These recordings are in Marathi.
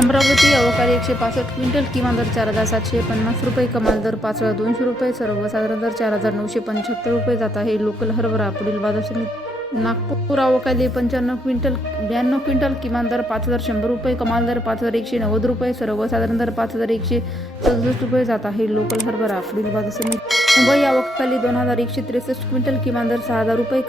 अमरावती अवकाळी एकशे पासष्ट क्विंटल किमान दर चार हजार सातशे पन्नास रुपये कमाल दर पाच हजार दोनशे रुपये सर्वसाधारण दर चार हजार नऊशे पंच्याहत्तर रुपये जात आहे. लोकल हरभरा पुढील बाजार समिती नागपूर अवकाली पंच्याण्णव क्विंटल ब्याण्णव क्विंटल किमान दर पाच हजार शंभर रुपये कमाल दर पाच हजार एकशे नव्वद रुपये सर्वसाधारण दर पाच हजार एकशे सदुसष्ट रुपये जात आहे. लोकल हरभरा पुढील बाजार समिती मुंबई अवकाली दोन हजार एकशे त्रेसष्ट क्विंटल किमान दर सहा हजार रुपये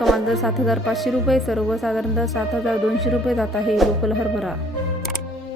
कमाल दर सात हजार पाचशे रुपये सर्वसाधारण दर सात हजार दोनशे रुपये जात आहे. लोकल हरभरा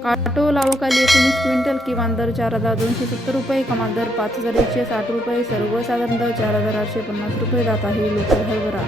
काटो अवकाली एकोणीस क्विंटल किमान दर चार हजार दोनशे सत्तर रुपये कमाल दर पाच हजार एकशे साठ रुपये सर्वसाधारण दर चार हजार आठशे पन्नास रुपये जात आहे लोकल हरभरा.